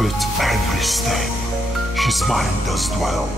With every step, his mind does dwell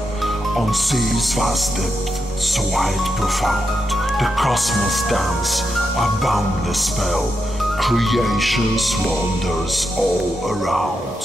on sea's vast depth, so wide profound. The cosmos dance a boundless spell, creation's wonders all around.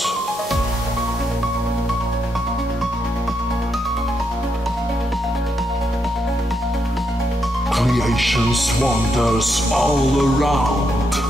Creation's wonders all around.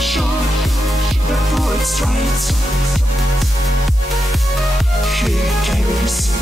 Shore, the poet. He carries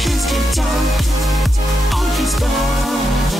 his guitar on his back.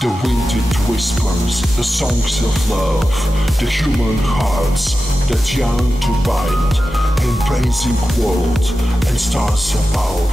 The wind it whispers the songs of love, the human hearts that yearn to bind, embracing world and stars above,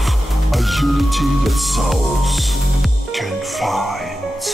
a unity that souls can find.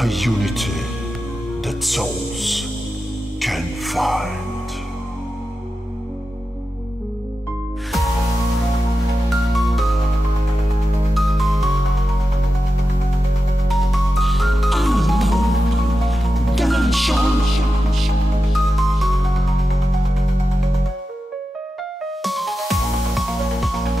A unity that souls can find.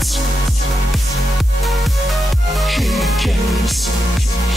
He carries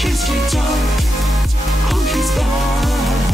his guitar on his back.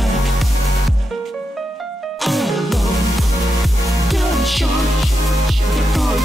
The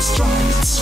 the.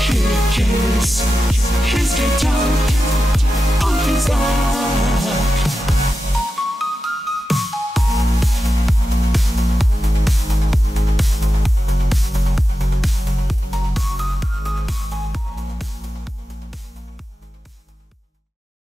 He his guitar on his back.